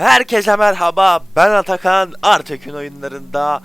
Herkese merhaba ben Atakan Artekün oyunlarında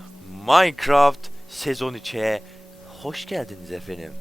Minecraft sezon 3'e hoş geldiniz efendim.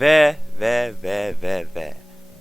Ve ve ve ve ve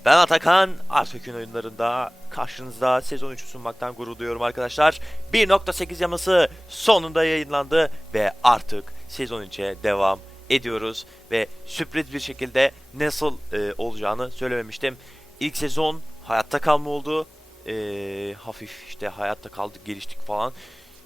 ben Atakan Artekün oyunlarında karşınızda sezon 3'ü sunmaktan gurur duyuyorum arkadaşlar. 1.8 yaması sonunda yayınlandı ve artık sezon 3'e devam ediyoruz ve sürpriz bir şekilde nasıl e, olacağını söylememiştim. İlk sezon hayatta kalma oldu. E, hafif işte hayatta kaldık, geliştik falan.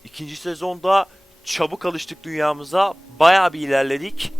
İkinci sezonda çabuk alıştık dünyamıza. Bayağı bir ilerledik.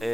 E,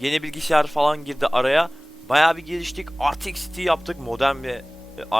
yeni bilgisayar falan girdi araya. Bayağı bir geliştik. RTX yaptık. Modern bir e,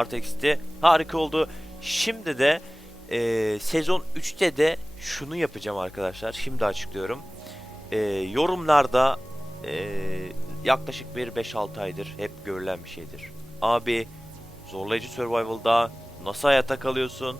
RTX Harika oldu. Şimdi de e, sezon 3'te de şunu yapacağım arkadaşlar. Şimdi açıklıyorum. E, yorumlarda e, yaklaşık bir 5-6 aydır hep görülen bir şeydir. Abi zorlayıcı survival'da nasıl hayatta kalıyorsun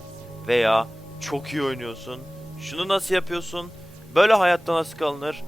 veya çok iyi oynuyorsun. Şunu nasıl yapıyorsun? Böyle hayatta nasıl kalınır?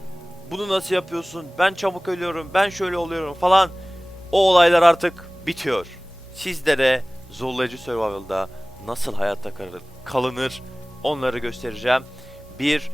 Bunu nasıl yapıyorsun? Ben çabuk ölüyorum. Ben şöyle oluyorum falan. O olaylar artık bitiyor. Sizlere zorlayıcı survival'da nasıl hayatta kalınır onları göstereceğim. Bir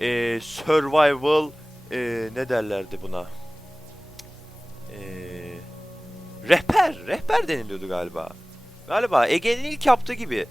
e, survival e, ne derlerdi buna? E, rehber, rehber deniliyordu galiba. Galiba Ege'nin ilk yaptığı gibi.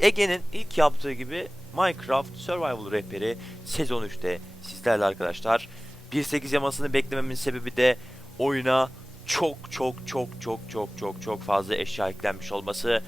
Ege'nin ilk yaptığı gibi Minecraft Survival rehberi sezon 3'te sizlerle arkadaşlar. 1.8 yamasını beklememin sebebi de oyuna çok çok çok çok çok çok çok fazla eşya eklenmiş olması.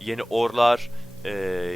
Yeni orlar, e,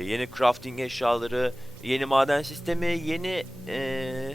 yeni crafting eşyaları, yeni maden sistemi, yeni e,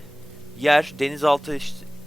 yer, denizaltı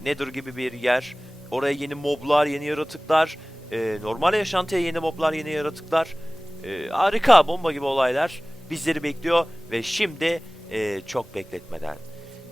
Nether gibi bir yer. Oraya yeni moblar, yeni yaratıklar, e, normal yaşantıya yeni moblar, yeni yaratıklar. E, harika, bomba gibi olaylar bizleri bekliyor ve şimdi e, çok bekletmeden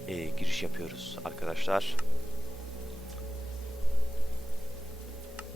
e, giriş yapıyoruz arkadaşlar.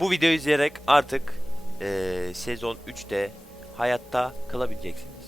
Bu videoyu izleyerek artık e, sezon 3'te hayatta kalabileceksiniz.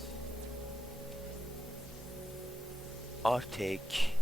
Artek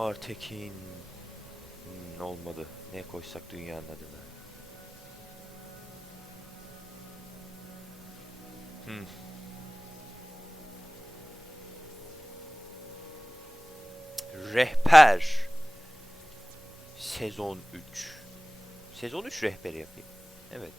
Artekin hmm, olmadı. Ne koysak dünyanın adını? Hmm. Rehber Sezon 3 Sezon 3 rehberi yapayım. Evet.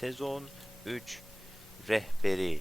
Sezon 3 rehberi.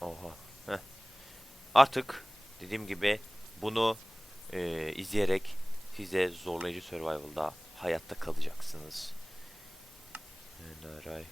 Oha. Heh. Artık dediğim gibi bunu e, izleyerek size zorlayıcı survival'da hayatta kalacaksınız. NRI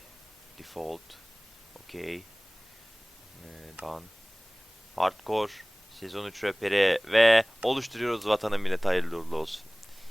default okay e, done hardcore sezon 3 rehberi ve oluşturuyoruz vatana millet hayırlı uğurlu olsun.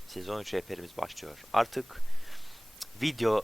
Sezon 3 rehberimiz başlıyor. Artık video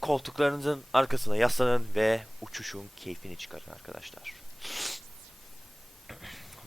koltuklarınızın arkasına yaslanın ve uçuşun keyfini çıkarın arkadaşlar.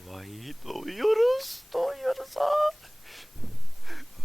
Vay doğuyoruz. Doğuyoruz ha.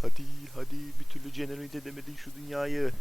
Hadi hadi bir türlü generate edemedin şu dünyayı.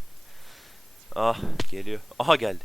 Ah geliyor. Aha geldi.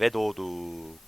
Ve doğduk.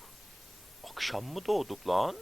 Akşam mı doğduk lan?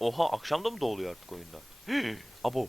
Oha akşam da mı doğuluyor artık oyunda? Abo.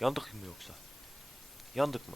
Yandık mı yoksa? Yandık mı?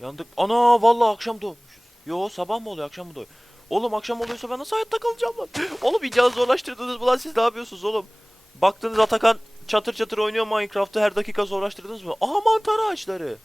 Yandık. Ana vallahi akşam doğmuşuz. Yo sabah mı oluyor akşam mı doğuyor? Oğlum akşam oluyorsa ben nasıl hayatta kalacağım lan? Oğlum iyice zorlaştırdınız mı lan siz ne yapıyorsunuz oğlum? Baktınız Atakan çatır çatır oynuyor Minecraft'ı her dakika zorlaştırdınız mı? Aha mantar ağaçları.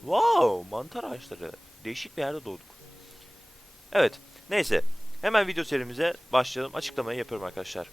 Wow mantar ağaçları. Değişik bir yerde doğduk. Evet neyse hemen video serimize başlayalım. Açıklamayı yapıyorum arkadaşlar.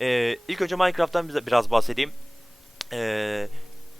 Ee, ilk önce Minecraft'tan biraz bahsedeyim. Ee,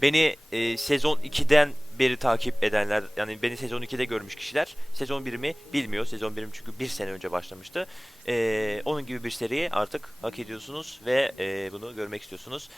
beni e, sezon 2'den beri takip edenler yani beni sezon 2'de görmüş kişiler sezon 1'imi bilmiyor. Sezon 1'im çünkü bir sene önce başlamıştı. Ee, onun gibi bir seriyi artık hak ediyorsunuz ve e, bunu görmek istiyorsunuz.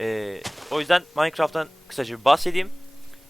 Ee, o yüzden Minecraft'tan kısaca bir bahsedeyim.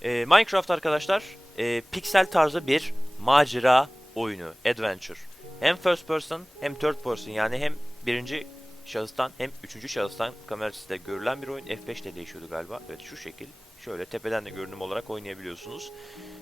Ee, Minecraft arkadaşlar e, piksel tarzı bir macera oyunu, adventure. Hem first person hem third person yani hem birinci şahıstan hem üçüncü şahıstan kamera açısıyla görülen bir oyun. F5'te değişiyordu galiba. Evet şu şekil. Şöyle tepeden de görünüm olarak oynayabiliyorsunuz.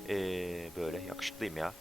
Ee, böyle yakışıklıyım ya.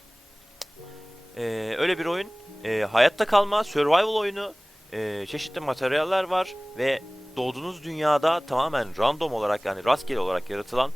Ee, öyle bir oyun. Ee, hayatta kalma, survival oyunu. Ee, çeşitli materyaller var ve doğduğunuz dünyada tamamen random olarak yani rastgele olarak yaratılan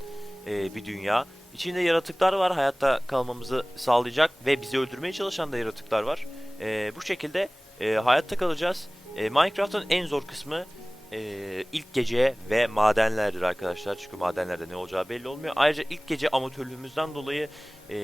e, bir dünya. İçinde yaratıklar var hayatta kalmamızı sağlayacak ve bizi öldürmeye çalışan da yaratıklar var. Ee, bu şekilde e, hayatta kalacağız. E, Minecraft'ın en zor kısmı e, ilk gece ve madenlerdir arkadaşlar. Çünkü madenlerde ne olacağı belli olmuyor. Ayrıca ilk gece amatörlüğümüzden dolayı e,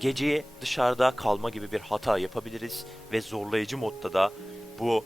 geceyi dışarıda kalma gibi bir hata yapabiliriz. Ve zorlayıcı modda da bu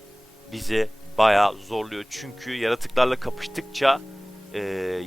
bizi bayağı zorluyor. Çünkü yaratıklarla kapıştıkça e,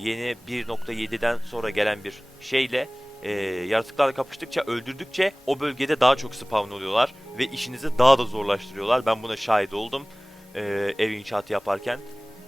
yeni 1.7'den sonra gelen bir şeyle e, yaratıklarla kapıştıkça öldürdükçe o bölgede daha çok spawn oluyorlar ve işinizi daha da zorlaştırıyorlar. Ben buna şahit oldum e, ev inşaatı yaparken.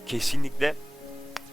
Kesinlikle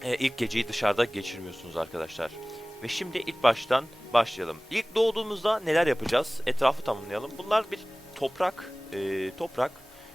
e, ilk geceyi dışarıda geçirmiyorsunuz arkadaşlar. Ve şimdi ilk baştan başlayalım. İlk doğduğumuzda neler yapacağız? Etrafı tamamlayalım. Bunlar bir toprak, e, toprak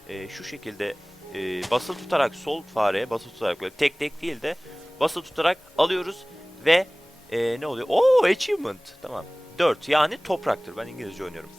e, şu şekilde e, basılı tutarak sol fareye basılı tutarak böyle tek tek değil de basılı tutarak alıyoruz ve e, ne oluyor? Oo achievement. Tamam. 4 yani topraktır. Ben İngilizce oynuyorum.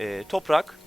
E, toprak.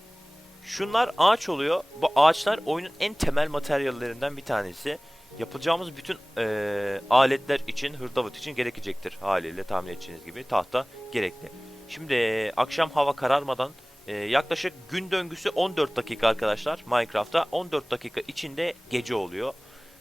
Şunlar ağaç oluyor. Bu ağaçlar oyunun en temel materyallerinden bir tanesi. Yapacağımız bütün e, aletler için, hırdavat için gerekecektir haliyle tahmin edeceğiniz gibi. Tahta gerekli. Şimdi e, akşam hava kararmadan e, yaklaşık gün döngüsü 14 dakika arkadaşlar Minecraft'ta. 14 dakika içinde gece oluyor.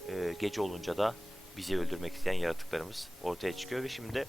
E, gece olunca da bizi öldürmek isteyen yaratıklarımız ortaya çıkıyor ve şimdi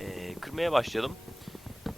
e, kırmaya başlayalım.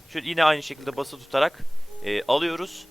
Şöyle yine aynı şekilde basılı tutarak e, alıyoruz.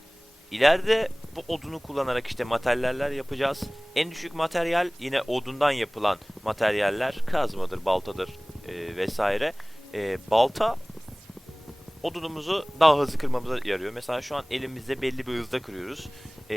İleride bu odunu kullanarak işte materyaller yapacağız. En düşük materyal yine odundan yapılan materyaller kazmadır, baltadır e, vesaire. E, balta odunumuzu daha hızlı kırmamıza yarıyor. Mesela şu an elimizde belli bir hızda kırıyoruz. E,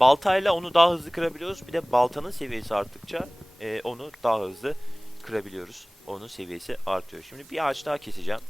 baltayla onu daha hızlı kırabiliyoruz. Bir de baltanın seviyesi arttıkça e, onu daha hızlı kırabiliyoruz. Onun seviyesi artıyor. Şimdi bir ağaç daha keseceğim.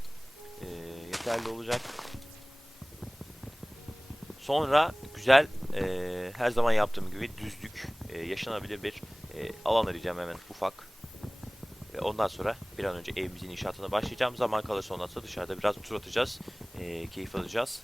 E, yeterli olacak. Sonra güzel e, her zaman yaptığım gibi düzlük e, yaşanabilir bir e, alan arayacağım hemen ufak. Ve ondan sonra bir an önce evimizin inşaatına başlayacağım. Zaman kalırsa ondan sonra dışarıda biraz tur atacağız. E, keyif alacağız.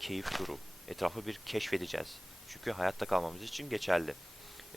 Keyif turu. Etrafı bir keşfedeceğiz. Çünkü hayatta kalmamız için geçerli.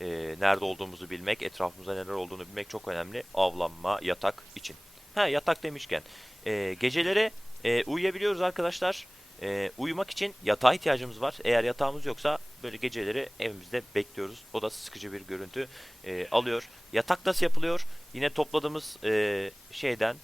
E, nerede olduğumuzu bilmek, etrafımızda neler olduğunu bilmek çok önemli. Avlanma, yatak için. Ha yatak demişken. E, geceleri e, uyuyabiliyoruz arkadaşlar. E, uyumak için yatağa ihtiyacımız var. Eğer yatağımız yoksa böyle geceleri evimizde bekliyoruz. O da sıkıcı bir görüntü e, alıyor. Yatak nasıl yapılıyor? Yine topladığımız e, şeyden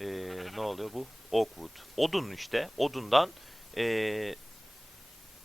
e, ne oluyor bu? Oakwood. Odun işte. Odundan e,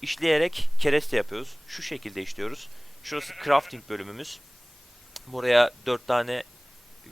işleyerek kereste yapıyoruz. Şu şekilde işliyoruz. Şurası crafting bölümümüz. Buraya 4 tane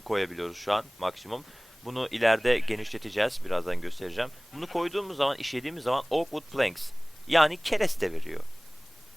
koyabiliyoruz şu an maksimum. Bunu ileride genişleteceğiz. Birazdan göstereceğim. Bunu koyduğumuz zaman, işlediğimiz zaman oakwood planks. Yani kereste veriyor.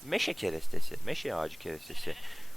Meşe kerestesi. Meşe ağacı kerestesi.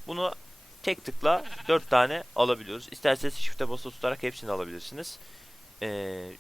Bunu tek tıkla 4 tane alabiliyoruz. İsterseniz shift'e basılı tutarak hepsini alabilirsiniz. Ee,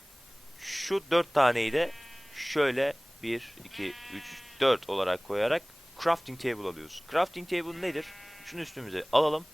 şu 4 taneyi de şöyle 1, 2, 3, 4 olarak koyarak crafting table alıyoruz. Crafting table nedir? Şunu üstümüze alalım.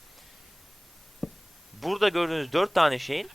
Burada gördüğünüz 4 tane şeyin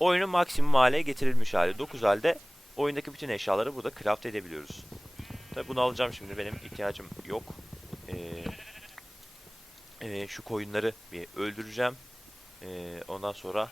oyunun maksimum hale getirilmiş hali. 9 halde oyundaki bütün eşyaları burada craft edebiliyoruz. Tabi bunu alacağım şimdi benim ihtiyacım yok. Ee, e, şu koyunları bir öldüreceğim. Ee, ondan sonra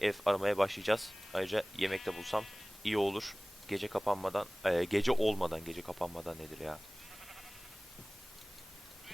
ev aramaya başlayacağız. Ayrıca yemek de bulsam iyi olur. Gece kapanmadan, e, gece olmadan, gece kapanmadan nedir ya?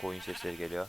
Koyun sesleri geliyor.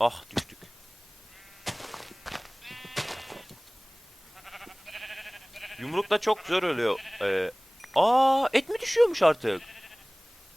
Ah düştük. Yumrukla çok zor ölüyor. Ee, aa et mi düşüyormuş artık?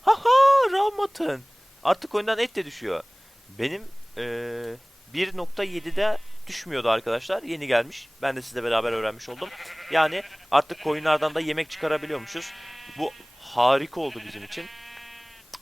Haha Rahmat'ın. Artık oyundan et de düşüyor. Benim ee, 1.7'de düşmüyordu arkadaşlar. Yeni gelmiş. Ben de sizle beraber öğrenmiş oldum. Yani artık koyunlardan da yemek çıkarabiliyormuşuz. Bu harika oldu bizim için.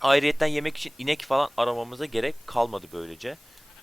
Ayrıyetten yemek için inek falan aramamıza gerek kalmadı böylece.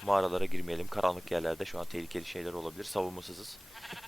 Mağaralara girmeyelim. Karanlık yerlerde şu an tehlikeli şeyler olabilir. Savunmasızız.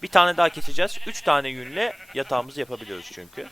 Bir tane daha keseceğiz. Üç tane yünle yatağımızı yapabiliyoruz çünkü.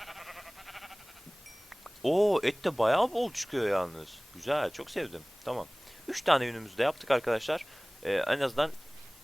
Oo et de bayağı bol çıkıyor yalnız. Güzel çok sevdim. Tamam. Üç tane yünümüzü de yaptık arkadaşlar. Ee, en azından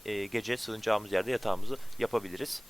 e, gece sığınacağımız yerde yatağımızı yapabiliriz.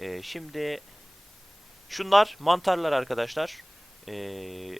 Ee, şimdi şunlar mantarlar arkadaşlar. Ee,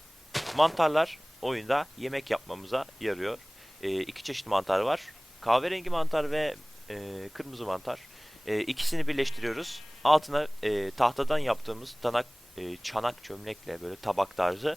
mantarlar oyunda yemek yapmamıza yarıyor. Ee, iki çeşit mantar var. Kahverengi mantar ve e, kırmızı mantar. E, ikisini birleştiriyoruz. Altına e, tahtadan yaptığımız tanak, e, çanak çömlekle böyle tabak tarzı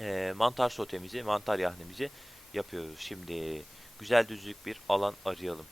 e, mantar sotemizi, mantar yahnemizi yapıyoruz. Şimdi güzel düzlük bir alan arayalım.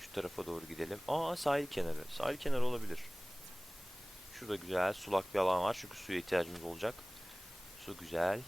Şu tarafa doğru gidelim. Aa sahil kenarı. Sahil kenarı olabilir. Şurada güzel sulak bir alan var çünkü suya ihtiyacımız olacak. Su güzel.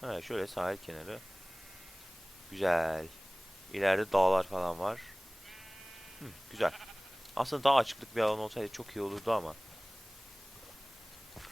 Ha şöyle sahil kenarı. Güzel. İleride dağlar falan var. Hı, güzel. Aslında daha açıklık bir alan olsaydı çok iyi olurdu ama.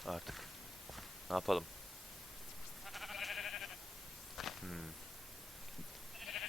Artık. Ne yapalım?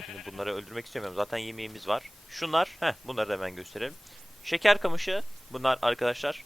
Şimdi bunları öldürmek istemiyorum. Zaten yemeğimiz var. Şunlar. Heh, bunları da hemen gösterelim. Şeker kamışı. Bunlar arkadaşlar.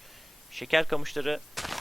Şeker kamışları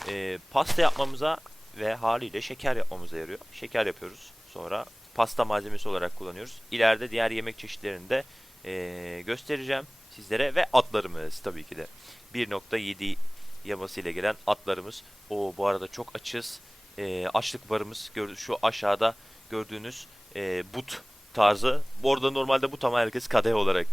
e, pasta yapmamıza ve haliyle şeker yapmamıza yarıyor. Şeker yapıyoruz. Sonra pasta malzemesi olarak kullanıyoruz. İleride diğer yemek çeşitlerini de e, göstereceğim sizlere ve atlarımız tabii ki de. 1.7 yamasıyla gelen atlarımız. O bu arada çok açız. E, açlık varımız gör, şu aşağıda gördüğünüz e, but tarzı. Bu arada normalde but ama herkes kadeh olarak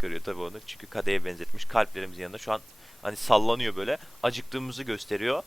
görüyor tabii onu. Çünkü kadehe benzetmiş kalplerimizin yanında şu an hani sallanıyor böyle. Acıktığımızı gösteriyor.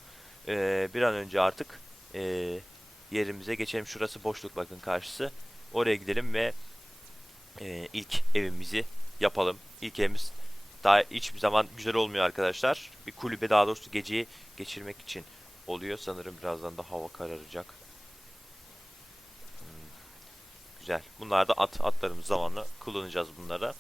E, bir an önce artık e, yerimize geçelim. Şurası boşluk bakın karşısı. Oraya gidelim ve e, ilk evimizi yapalım. İlk evimiz daha hiçbir zaman güzel olmuyor arkadaşlar. Bir kulübe daha doğrusu geceyi geçirmek için oluyor. Sanırım birazdan da hava kararacak. Hmm, Güzel. Bunlar da at. Atlarımız zamanla kullanacağız bunlara.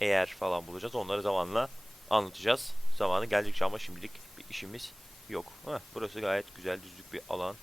Eğer falan bulacağız onları zamanla anlatacağız. Zamanı geldikçe ama şimdilik bir işimiz yok. Heh, burası gayet güzel düzlük bir alan.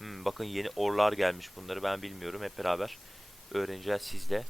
Hmm, bakın yeni orlar gelmiş bunları ben bilmiyorum. Hep beraber öğreneceğiz sizle.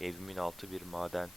Evimin altı bir maden.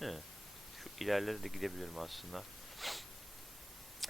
He. Şu ilerlere de gidebilirim aslında.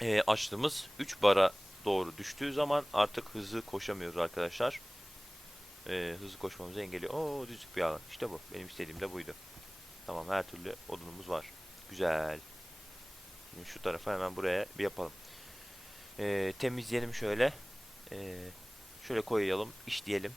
Ee, açlığımız 3 bara doğru düştüğü zaman artık hızlı koşamıyoruz arkadaşlar. Ee, hızlı koşmamızı engelliyor. Oo düzlük bir alan. İşte bu. Benim istediğim de buydu. Tamam her türlü odunumuz var. Güzel. Şimdi şu tarafa hemen buraya bir yapalım. Ee, temizleyelim şöyle. Ee, şöyle koyalım. işleyelim.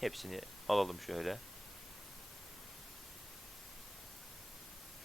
Hepsini alalım şöyle.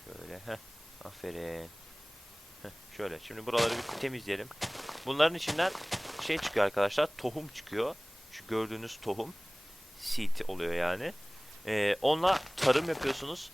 Şöyle. Heh. Aferin. Heh, şöyle. Şimdi buraları bir temizleyelim. Bunların içinden şey çıkıyor arkadaşlar. Tohum çıkıyor. Şu gördüğünüz tohum. Seed oluyor yani. Ee, onunla tarım yapıyorsunuz.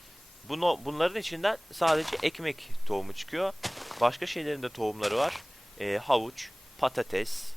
Bunu, bunların içinden sadece ekmek tohumu çıkıyor. Başka şeylerin de tohumları var. Ee, havuç, patates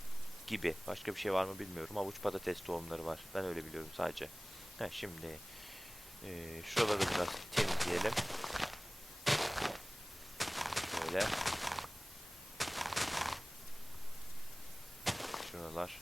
gibi. Başka bir şey var mı bilmiyorum. Havuç patates tohumları var. Ben öyle biliyorum sadece. Heh, şimdi e, şuraları biraz temizleyelim. Şöyle. Şuralar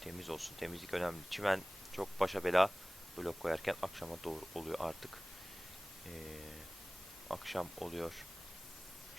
temiz olsun. Temizlik önemli. Çimen çok başa bela blok koyarken akşama doğru oluyor artık. Ee, akşam oluyor.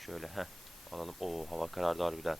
Şöyle heh alalım. Oo hava karardı harbiden.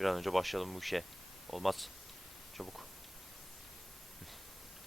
Bir an önce başlayalım bu işe. Olmaz. Çabuk.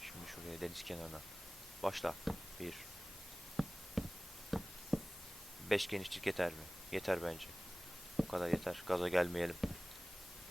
Şimdi şuraya deniz kenarına. Başla. Bir. Beş genişlik yeter mi? Yeter bence. Bu kadar yeter. Gaza gelmeyelim.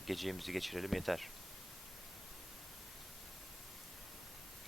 Gecemizi geçirelim yeter.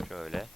Şöyle.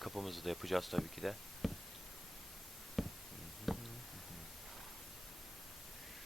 Kapımızı da yapacağız tabii ki de.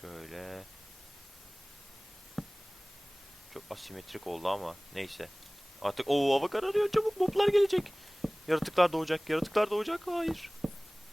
Şöyle. Çok asimetrik oldu ama neyse. Artık o hava kararıyor çabuk moblar gelecek. Yaratıklar doğacak. Yaratıklar doğacak. Hayır.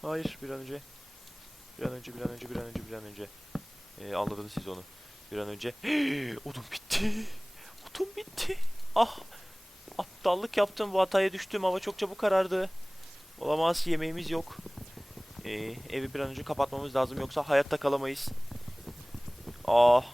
Hayır bir an önce. Bir an önce bir an önce bir an önce bir an önce. Ee, anladınız siz onu. Bir an önce. Odun bitti. Odun bitti. Ah. Aptallık yaptım. Bu hataya düştüm. Hava çok çabuk karardı. Olamaz. Yemeğimiz yok. Ee, evi bir an önce kapatmamız lazım. Yoksa hayatta kalamayız. Ah.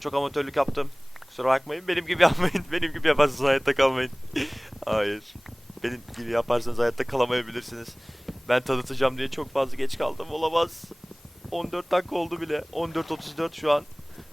Çok amatörlük yaptım. Kusura bakmayın. Benim gibi yapmayın. Benim gibi yaparsanız hayatta kalmayın. Hayır. Benim gibi yaparsanız hayatta kalamayabilirsiniz. Ben tanıtacağım diye çok fazla geç kaldım. Olamaz. 14 dakika oldu bile. 14.34 şu an.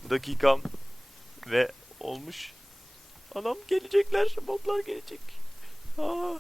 Dakikam. Ve olmuş. Anam gelecekler. Moblar gelecek. Aa.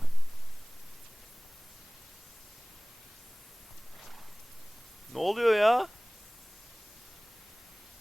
Ne oluyor ya?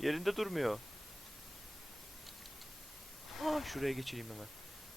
Yerinde durmuyor. Aa şuraya geçeyim hemen.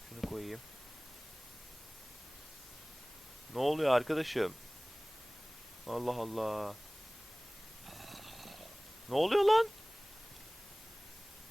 Şunu koyayım. Ne oluyor arkadaşım? Allah Allah. Ne oluyor lan?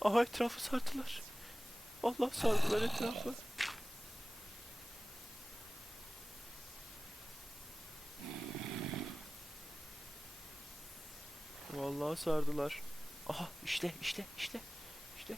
Aha etrafı sardılar. Allah sardılar etrafı. Vallahi sardılar. Aha işte işte işte işte.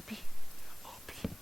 Abi abi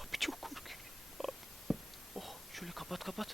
abi çok korkuyorum. Abi. Oh şöyle kapat kapat.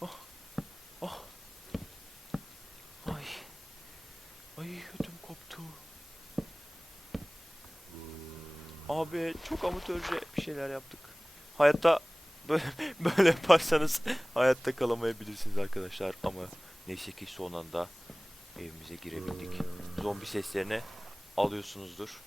Oh oh. Ay. Ay ödüm koptu. Abi çok amatörce bir şeyler yaptık. Hayatta böyle, böyle yaparsanız hayatta kalamayabilirsiniz arkadaşlar ama neyse ki son anda evimize girebildik. Zombi seslerini alıyorsunuzdur.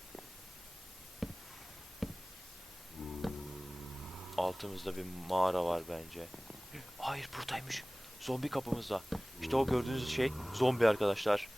Altımızda bir mağara var bence. Hayır buradaymış. Zombi kapımızda. İşte o gördüğünüz şey zombi arkadaşlar.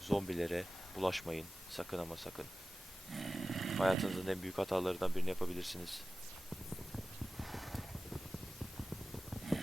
Zombilere bulaşmayın. Sakın ama sakın. Hayatınızın en büyük hatalarından birini yapabilirsiniz.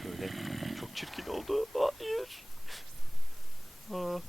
Şöyle çok çirkin oldu. Hayır. Aa.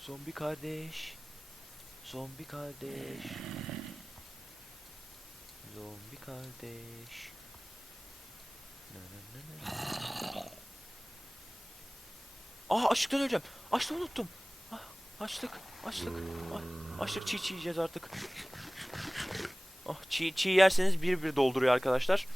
Zombi kardeş. Zombi kardeş. Zombi kardeş. Na. Aa açlıktan öleceğim. Açlığı unuttum. Ah, açlık, açlık. Ah, açlık çiğ çiğ yiyeceğiz artık. Ah, çiğ çiğ yerseniz bir bir dolduruyor arkadaşlar.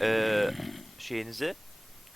Ee, şeyinizi,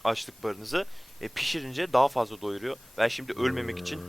açlık barınızı e, pişirince daha fazla doyuruyor. Ben şimdi ölmemek için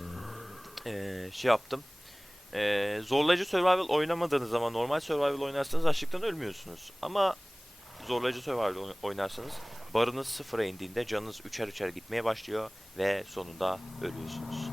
ee, şey yaptım. Ee, zorlayıcı survival oynamadığınız zaman normal survival oynarsanız açlıktan ölmüyorsunuz. Ama zorlayıcı survival oyn- oynarsanız barınız sıfıra indiğinde canınız üçer üçer gitmeye başlıyor ve sonunda ölüyorsunuz.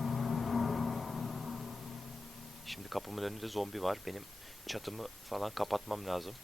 Şimdi kapımın önünde zombi var. Benim çatımı falan kapatmam lazım.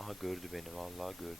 Aha gördü beni vallahi gördü.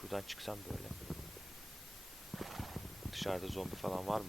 Şuradan çıksam böyle. Dışarıda zombi falan var mı?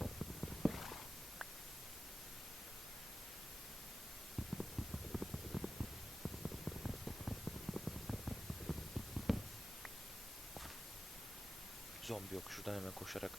Zombi yok. Şuradan hemen koşarak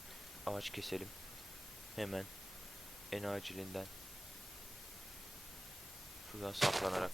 ağaç keselim. Hemen. En acilinden. Şuradan saplanarak.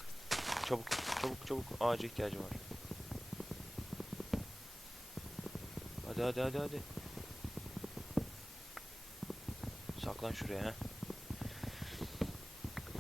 Çabuk, çabuk, çabuk. Ağaca ihtiyacım var. Hadi hadi hadi hadi. Saklan şuraya ha.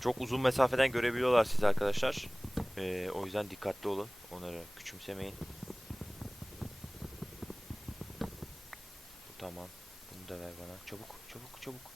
Çok uzun mesafeden görebiliyorlar sizi arkadaşlar. Ee, o yüzden dikkatli olun. Onları küçümsemeyin. Bu tamam. Bunu da ver bana. Çabuk, çabuk.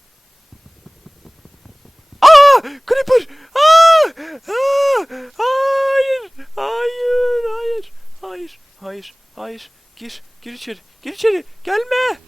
Aa! Creeper! Aa! Aa! Hayır! Hayır! Hayır! Hayır! Hayır! Hayır! Gir! Gir içeri! Gir içeri! Gelme!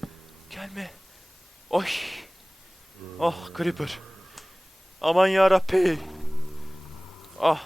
Gelme! Oy! Ah Creeper! Aman yarabbi! Ah!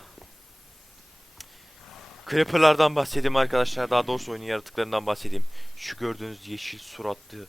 Creeper'lardan bahsedeyim arkadaşlar. Daha doğrusu oyunun yaratıklarından bahsedeyim. Şu gördüğünüz yeşil suratlı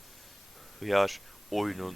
hıyar oyunun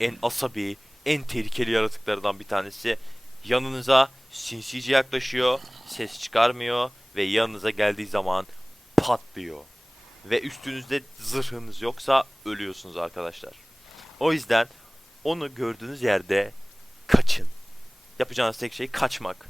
en asabi, en tehlikeli yaratıklarından bir tanesi. Yanınıza sinsice yaklaşıyor, ses çıkarmıyor ve yanınıza geldiği zaman patlıyor. Ve üstünüzde zırhınız yoksa ölüyorsunuz arkadaşlar. O yüzden onu gördüğünüz yerde kaçın. Yapacağınız tek şey kaçmak.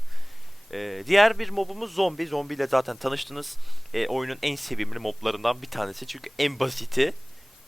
Ee, diğer bir mobumuz zombi. Zombi ile zaten tanıştınız. Ee, oyunun en sevimli moblarından bir tanesi. Çünkü en basiti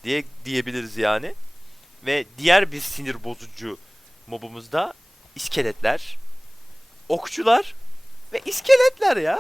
diye diyebiliriz yani. Ve diğer bir sinir bozucu mobumuz da iskeletler, okçular ve iskeletler ya.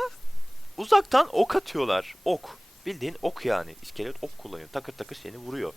Uzaktan ok atıyorlar. Ok. Bildiğin ok yani. İskelet ok kullanıyor. Takır takır seni vuruyor.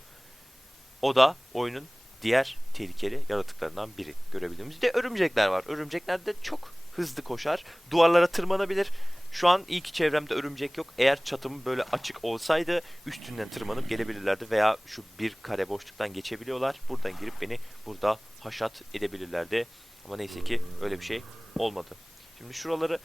O da oyunun diğer tehlikeli yaratıklarından biri. Görebildiğimiz de örümcekler var. Örümcekler de çok hızlı koşar. Duvarlara tırmanabilir. Şu an iyi ki çevremde örümcek yok. Eğer çatım böyle açık olsaydı üstünden tırmanıp gelebilirlerdi veya şu bir kare boşluktan geçebiliyorlar. Buradan girip beni burada haşat edebilirlerdi. Ama neyse ki öyle bir şey olmadı. Şimdi şuraları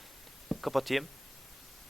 kapatayım.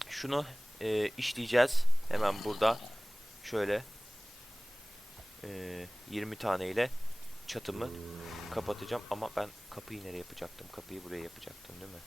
Şunu e, işleyeceğiz. Hemen burada şöyle Ee, 20 tane ile çatımı kapatacağım ama ben kapıyı nereye yapacaktım? Kapıyı buraya yapacaktım değil mi?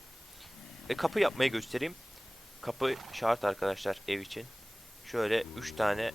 E kapı yapmayı göstereyim. Kapı şart arkadaşlar ev için. Şöyle 3 tane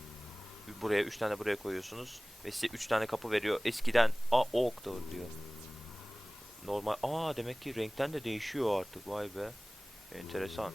buraya 3 tane buraya koyuyorsunuz ve size 3 tane kapı veriyor. Eskiden a oak da diyor. Normal aa demek ki renkten de değişiyor artık. Vay be. Enteresan.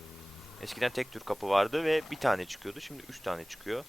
Eskiden tek tür kapı vardı ve bir tane çıkıyordu. Şimdi 3 tane çıkıyor.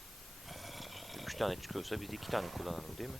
3 tane çıkıyorsa biz 2 tane kullanalım değil mi?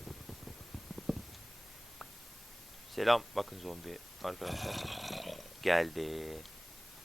Selam. Bakın zombi arkadaşlar. Geldi.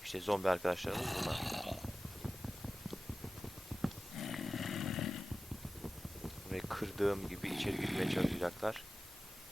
İşte zombi arkadaşlarımız bunlar. Ve kırdığım gibi içeri girmeye çalışacaklar.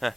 Heh.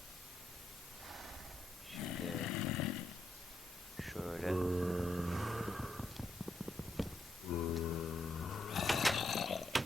Şöyle.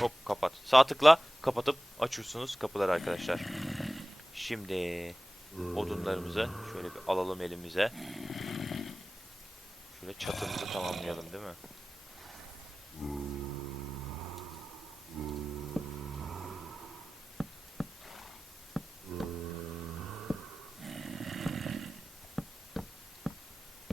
Hop kapat. Sağ tıkla kapatıp açıyorsunuz kapıları arkadaşlar. Şimdi odunlarımızı şöyle bir alalım elimize. Şöyle çatımızı tamamlayalım değil mi?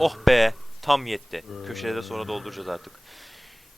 Oh be tam yetti. Köşede de sonra dolduracağız artık.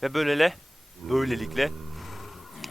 Ve böylele böylelikle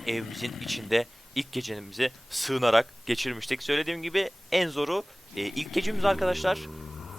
evimizin içinde ilk gecemizi sığınarak geçirmiştik. Söylediğim gibi en zoru e, ilk gecemiz arkadaşlar.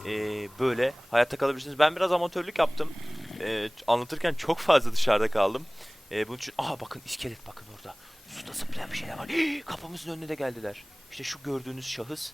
E, böyle hayatta kalabilirsiniz. Ben biraz amatörlük yaptım. E, anlatırken çok fazla dışarıda kaldım. E, bunun için aha bakın iskelet bakın orada. Suda zıplayan bir şeyler var. Hii, kapımızın önüne de geldiler. İşte şu gördüğünüz şahıs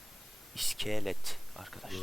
iskelet arkadaşlar.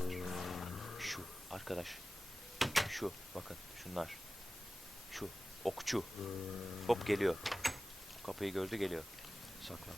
Şu arkadaş. Şu bakın şunlar. Şu okçu. Hop geliyor. Kapıyı gördü geliyor. Saklan.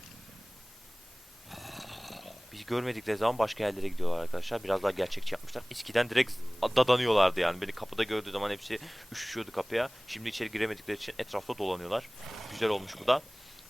Biz görmedikleri zaman başka yerlere gidiyorlar arkadaşlar. Biraz daha gerçekçi yapmışlar. Eskiden direkt dadanıyorlardı yani. Beni kapıda gördüğü zaman hepsi üşüşüyordu kapıya. Şimdi içeri giremedikleri için etrafta dolanıyorlar. Güzel olmuş bu da.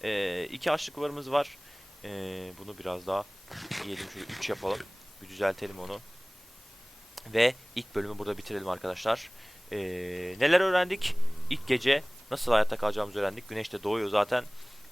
Ee, iki açlıklarımız var. Ee, bunu biraz daha yiyelim. Şöyle 3 yapalım. Bir düzeltelim onu. Ve ilk bölümü burada bitirelim arkadaşlar. Ee, neler öğrendik? İlk gece nasıl hayatta kalacağımızı öğrendik. Güneş de doğuyor zaten.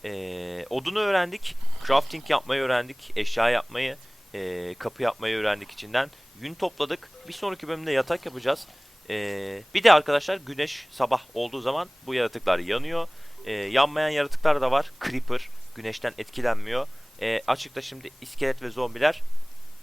Ee, odunu öğrendik. Crafting yapmayı öğrendik. Eşya yapmayı, ee, kapı yapmayı öğrendik içinden. Yün topladık. Bir sonraki bölümde yatak yapacağız. Ee, bir de arkadaşlar güneş sabah olduğu zaman bu yaratıklar yanıyor. Ee, yanmayan yaratıklar da var. Creeper güneşten etkilenmiyor. Ee, açıkta şimdi iskelet ve zombiler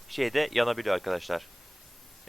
şeyde yanabiliyor arkadaşlar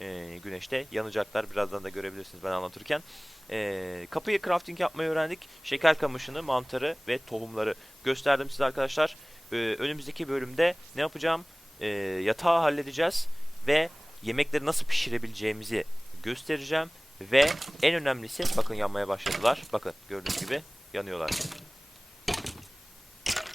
e, güneşte yanacaklar. Birazdan da görebilirsiniz ben anlatırken. E, kapıyı crafting yapmayı öğrendik. Şeker kamışını, mantarı ve tohumları gösterdim size arkadaşlar. E, önümüzdeki bölümde ne yapacağım? E, yatağı halledeceğiz ve yemekleri nasıl pişirebileceğimizi göstereceğim. Ve en önemlisi bakın yanmaya başladılar. Bakın gördüğünüz gibi yanıyorlar.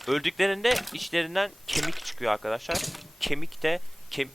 Öldüklerinde içlerinden kemik çıkıyor arkadaşlar. Kemik de kem.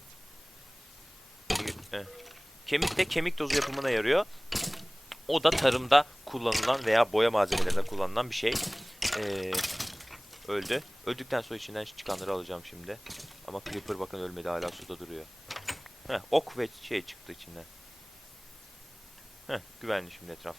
Kemik de kemik tozu yapımına yarıyor. O da tarımda kullanılan veya boya malzemelerinde kullanılan bir şey. Ee, öldü. Öldükten sonra içinden çıkanları alacağım şimdi. Ama Creeper bakın ölmedi hala suda duruyor. Heh, ok ve şey çıktı içinden. Heh, güvenli şimdi etraf.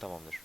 Tamamdır.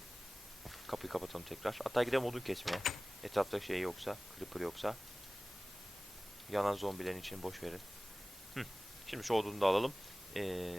Kapıyı kapatalım tekrar. Hatta gidelim odun kesmeye. Etrafta şey yoksa, Creeper yoksa. Yanan zombilerin için boş verin. Şimdi şu odunu da alalım. Ee,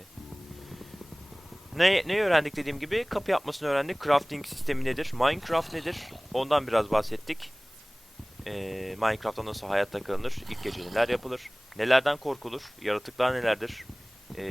ne, ne öğrendik dediğim gibi kapı yapmasını öğrendik. Crafting sistemi nedir? Minecraft nedir? Ondan biraz bahsettik. Ee, Minecraft'ta nasıl hayatta kalınır? İlk gece neler yapılır? Nelerden korkulur? Yaratıklar nelerdir? Ee,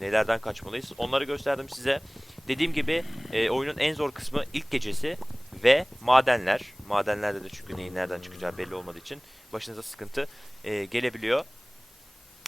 nelerden kaçmalıyız? Onları gösterdim size. Dediğim gibi e, oyunun en zor kısmı ilk gecesi ve madenler. Madenlerde de çünkü neyin nereden çıkacağı belli olmadığı için başınıza sıkıntı e, gelebiliyor.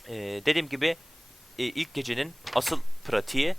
Ee, dediğim gibi e, ilk gecenin asıl pratiği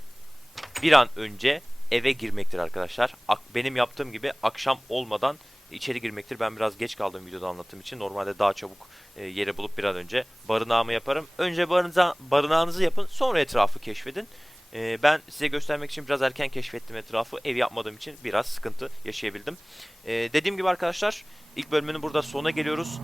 bir an önce eve girmektir arkadaşlar. Benim yaptığım gibi akşam olmadan içeri girmektir. Ben biraz geç kaldım videoda anlattığım için. Normalde daha çabuk e, yere bulup bir an önce barınağımı yaparım. Önce barınıza, barınağınızı yapın sonra etrafı keşfedin. E, ben size göstermek için biraz erken keşfettim etrafı. Ev yapmadığım için biraz sıkıntı yaşayabildim. E, dediğim gibi arkadaşlar ilk bölümünün burada sona geliyoruz.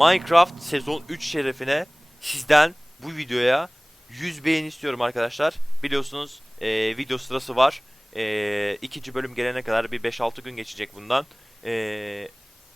Minecraft sezon 3 şerefine sizden bu videoya 100 beğeni istiyorum arkadaşlar. Biliyorsunuz e, video sırası var. Ee, ikinci bölüm gelene kadar bir 5-6 gün geçecek bundan. Ee,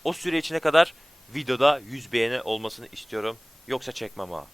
o süre içine kadar videoda 100 beğeni olmasını istiyorum. Yoksa çekmem ha.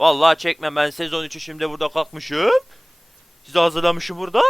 Vallahi çekmem ben sezon 3'ü şimdi burada kalkmışım. Size hazırlamışım burada.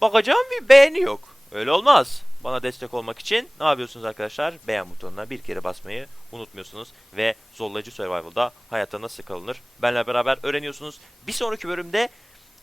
Bakacağım bir beğeni yok. Öyle olmaz. Bana destek olmak için ne yapıyorsunuz arkadaşlar? Beğen butonuna bir kere basmayı unutmuyorsunuz. Ve zorlayıcı survival'da hayatta nasıl kalınır? Benle beraber öğreniyorsunuz. Bir sonraki bölümde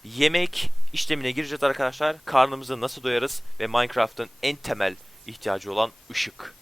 yemek işlemine gireceğiz arkadaşlar. Karnımızı nasıl doyarız? Ve Minecraft'ın en temel ihtiyacı olan ışık.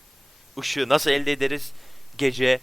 Işığı nasıl elde ederiz? Gece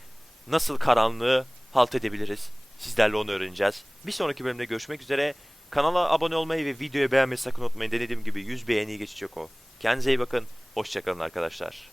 nasıl karanlığı halt edebiliriz? Sizlerle onu öğreneceğiz. Bir sonraki bölümde görüşmek üzere. Kanala abone olmayı ve videoyu beğenmeyi sakın unutmayın. Dediğim gibi 100 beğeniyi geçecek o. Kendinize iyi bakın. Hoşçakalın arkadaşlar.